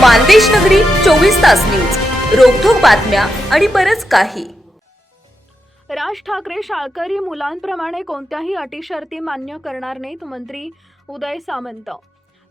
मानदेश नगरी चोवीस तास न्यूज. रोखोक बातम्या आणि बरच काही. राज ठाकरे शाळकरी मुलांप्रमाणे कोणत्याही अटी शर्ती मान्य करणार नाहीत मंत्री उदय सामंत.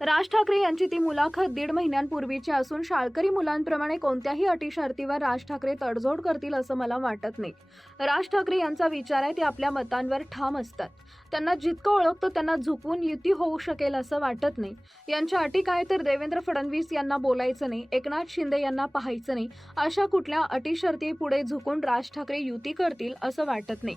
राज ठाकरे यांची ती मुलाखत दीड महिन्यांपूर्वीची असून शाळकरी मुलांप्रमाणे कोणत्याही अटी शर्तीवर राज ठाकरे तडजोड करतील असं मला वाटत नाही. राज ठाकरे यांचा विचार आहे ते आपल्या मतांवर ठाम असतात. त्यांना जितकं ओळखतो त्यांना झुकवून युती होऊ शकेल असं वाटत नाही. यांच्या अटी काय तर देवेंद्र फडणवीस यांना बोलायचं नाही एकनाथ शिंदे यांना पाहायचं नाही अशा कुठल्या अटी शर्ती पुढे झुकून राज ठाकरे युती करतील असं वाटत नाही.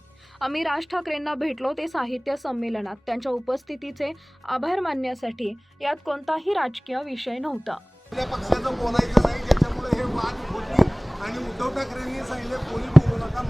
आम्ही राज ठाकरेंना भेटलो ते साहित्य संमेलनात. त्यांच्या उपस्थितीचे आभार मानण्यासाठी या यात कोणताही राजकीय विषय नव्हता. आपल्या पक्षाचं बोलायचं नाही ज्याच्यामुळे हे वाद होतील आणि उद्धव ठाकरेंनी सांगितले कोणी बोलू नका.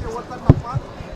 शेवटचा टप्पा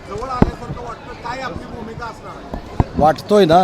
जवळ आल्यासारखं वाटतं. काय आपली भूमिका असणार आहे? वाटतोय ना.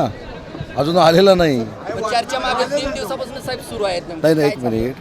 अजून आलेला नाही. चर्चा मागे तीन दिवसापासून साहेब सुरू आहेत नेमकं. नाही नाही काय एक मिनिट.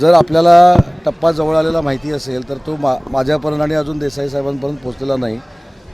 जर आपल्याला टप्पा जवळ आलेला माहिती असेल तर तो मा माझ्यापर्यंत आणि अजून देसाई साहेबांपर्यंत पोहोचलेला नाही.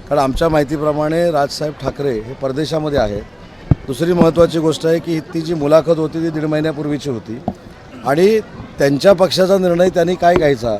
कारण आमच्या माहितीप्रमाणे राजसाहेब ठाकरे हे परदेशामध्ये आहेत. दुसरी महत्त्वाची गोष्ट आहे की ती जी मुलाखत होती ती दीड महिन्यापूर्वीची होती. आणि त्यांच्या पक्षाचा निर्णय त्यांनी काय घ्यायचा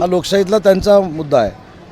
हा लोकशाहीतला त्यांचा मुद्दा आहे.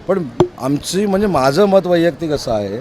पण आमची म्हणजे माझं मत वैयक्तिक असं आहे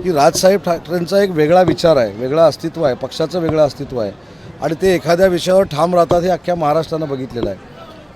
की राजसाहेब ठाकरेंचा एक वेगळा विचार आहे वेगळं अस्तित्व आहे पक्षाचं वेगळं अस्तित्व आहे. आणि ते एखाद्या विषयावर ठाम राहतात हे अख्ख्या महाराष्ट्रानं बघितलेलं आहे.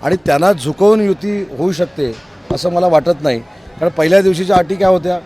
आणि त्यांना झुकवून युती होऊ शकते असं मला वाटत नाही. कारण पहिल्या दिवशीच्या अटी काय होत्या?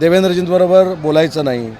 देवेंद्रजींबरोबर बोलायचं नाही.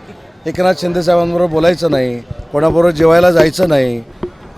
एकनाथ शिंदेसाहेबांबरोबर बोलायचं नाही कोणाबरोबर जेवायला जायचं नाही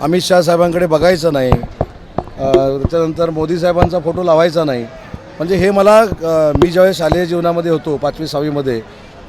अमित शहा साहेबांकडे बघायचं नाही त्याच्यानंतर मोदी साहेबांचा फोटो लावायचा नाही. म्हणजे हे मला मी ज्यावेळेस शालेय जीवनामध्ये होतो पाचवी सहावीमध्ये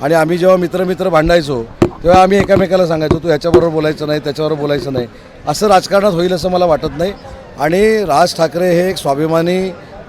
आणि आम्ही जेव्हा मित्रमित्र भांडायचो तेव्हा आम्ही एकामेकाला सांगायचो तू ह्याच्याबरोबर बोलायचं नाही त्याच्याबरोबर बोलायचं नाही. असं राजकारणात होईल असं मला वाटत नाही. आणि राज ठाकरे हे एक स्वाभिमानी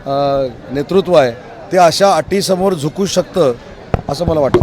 नेतृत्व आहे. ते अशा अटीसमोर झुकू शकतं असं मला वाटत.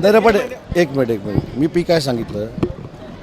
नाही. पण एक मिनिट एक मिनिट. मी पी काय सांगितलं?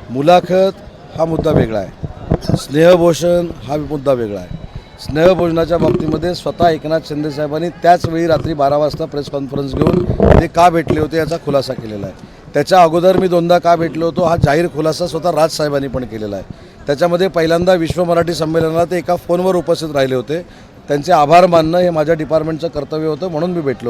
मुलाखत हा मुद्दा वेगळा आहे. स्नेहभूषण हा मुद्दा वेगळा आहे. स्नेहभोजनाच्या बाबतीमध्ये स्वतः एकनाथ शिंदे साहेबांनी त्याच वेळी रात्री बारा वाजता प्रेस कॉन्फरन्स घेऊन ते का भेटले होते याचा खुलासा केलेला आहे. त्याच्या अगोदर मी दोनदा का भेटलो होतो हा जाहीर खुलासा स्वतः राज साहेबांनी पण केलेला आहे. त्याच्यामध्ये पहिल्यांदा विश्व मराठी संमेलनाला ते एका फोनवर उपस्थित राहिले होते. त्यांचे आभार मानणं हे माझ्या डिपार्टमेंटचं कर्तव्य होतं म्हणून मी भेटलो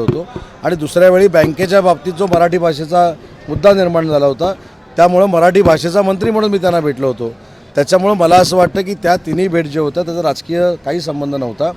होतो. आणि दुसऱ्या वेळी बँकेच्या बाबतीत जो मराठी भाषेचा मुद्दा निर्माण झाला होता त्यामुळं मराठी भाषेचा मंत्री म्हणून मी त्यांना भेटलो होतो. त्याच्यामुळं मला असं वाटतं की त्या तिन्ही भेट जे होत्या त्याचा राजकीय काही संबंध नव्हता.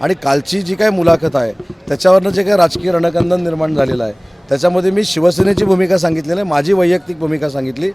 आणि कालची जी काही मुलाखत आहे त्याच्यावरनं जे काही राजकीय रणकंदन निर्माण झालेलं आहे त्याच्यामध्ये मी शिवसेनेची भूमिका सांगितलेली आहे माझी वैयक्तिक भूमिका सांगितली.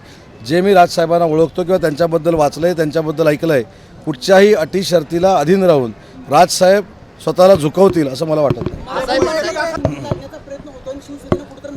जे मी राजसाहेबांना ओळखतो किंवा त्यांच्याबद्दल वाचलं आहे त्यांच्याबद्दल ऐकलं आहे कुठच्याही अटी शर्तीला अधीन राहून राजसाहेब स्वतःला झुकवतील असं मला वाटत नाही.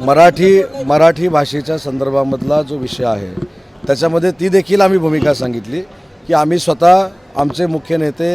मराठी मराठी भाषेच्या संदर्भामधला जो विषय आहे त्याच्यामध्ये ती देखील आम्ही भूमिका सांगितली की आम्ही स्वतः आमचे मुख्य नेते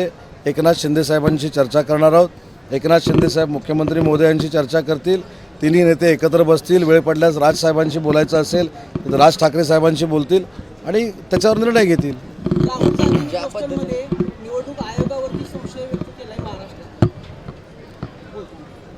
एकनाथ शिंदेसाहेबांशी चर्चा करणार आहोत. एकनाथ शिंदेसाहेब मुख्यमंत्री मोदयांशी चर्चा करतील. तिन्ही नेते एकत्र बसतील. वेळ पडल्यास राजसाहेबांशी बोलायचं असेल तर राज ठाकरे साहेबांशी बोलतील आणि त्याच्यावर निर्णय घेतील.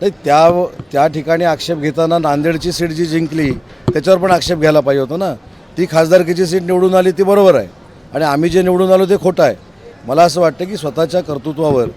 नाही त्या त्या ठिकाणी आक्षेप घेताना नांदेडची सीट जी जिंकली त्याच्यावर पण आक्षेप घ्यायला पाहिजे होतो ना. ती खासदारकीची सीट निवडून आली ती बरोबर आहे. आणि आम्ही जे निवडून आलो ते खोटं आहे. मला असं वाटतं की स्वतःच्या कर्तृत्वावर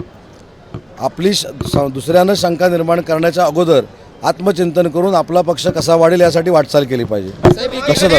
आपली श दुसऱ्यांना शंका निर्माण करण्याच्या अगोदर आत्मचिंतन करून आपला पक्ष कसा वाढेल यासाठी वाटचाल केली पाहिजे. साहेब, लक्षात